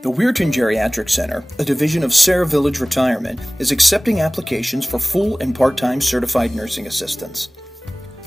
The Weirton Geriatric Center, a division of Serra Village Retirement, is accepting applications for full and part time certified nursing assistants.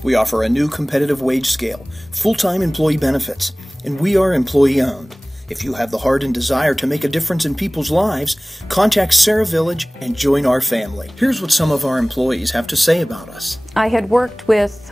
We offer a new competitive wage scale, full time employee benefits, and we are employee owned. If you have the heart and desire to make a difference in people's lives, contact Serra Village and join our family. Here's what some of our employees have to say about us. I had worked with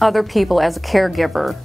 other people as a caregiver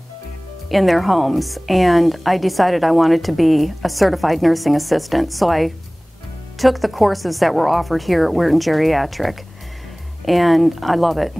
in their homes, and I decided I wanted to be a certified nursing assistant. So I took the courses that were offered here at Weirton Geriatric, and I love it.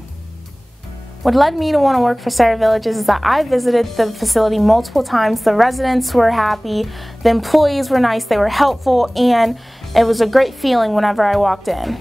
What led me to want to work for Serra Villages is that I visited the facility multiple times. The residents were happy, the employees were nice, they were helpful, and it was a great feeling whenever I walked in.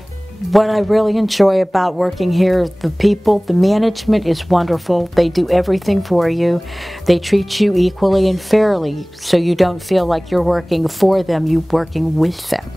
What I really enjoy about working here, the people, the management is wonderful. They do everything for you. They treat you equally and fairly, so you don't feel like you're working for them, you're working with them.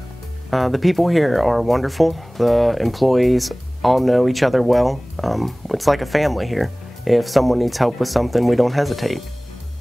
Uh, the people here are wonderful. The employees all know each other well. Um, it's like a family here. If someone needs help with something, we don't hesitate.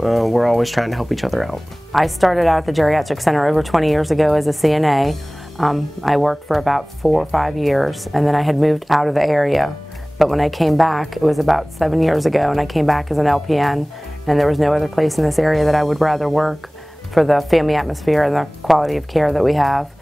Uh, we're always trying to help each other out. I started out at the Geriatric Center over 20 years ago as a CNA. Um, I worked for about four or five years and then I had moved out of the area. But when I came back, it was about seven years ago, and I came back as an LPN, and there was no other place in this area that I would rather work for the family atmosphere and the quality of care that we have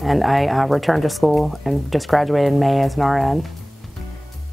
and I uh, returned to school and just graduated in May as an RN.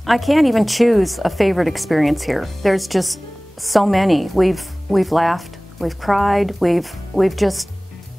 I can't even choose a favorite experience here. There's just so many. We've we've laughed, we've cried, we've we've just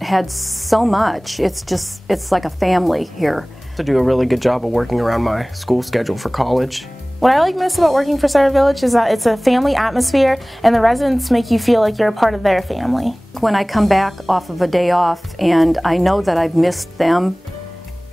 had so much. It's just it's like a family here. To do a really good job of working around my school schedule for college what I like most about working for Serra Village is that it's a family atmosphere and the residents make you feel like you're a part of their family. When I come back off of a day off and I know that I've missed them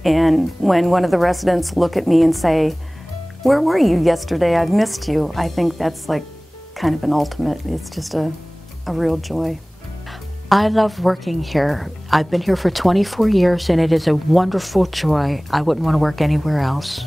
and when one of the residents look at me and say, where were you yesterday? I've missed you. I think that's like kind of an ultimate. It's just a, a real joy. I love working here. I've been here for 24 years and it is a wonderful joy. I wouldn't want to work anywhere else.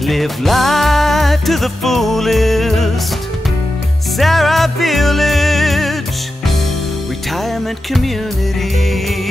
Live life to the fullest. Serra Village, retirement community.